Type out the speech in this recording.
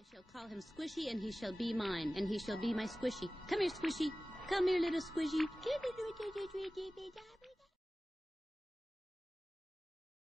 I shall call him Squishy, and he shall be mine, and he shall be my Squishy. Come here, Squishy. Come here, little Squishy.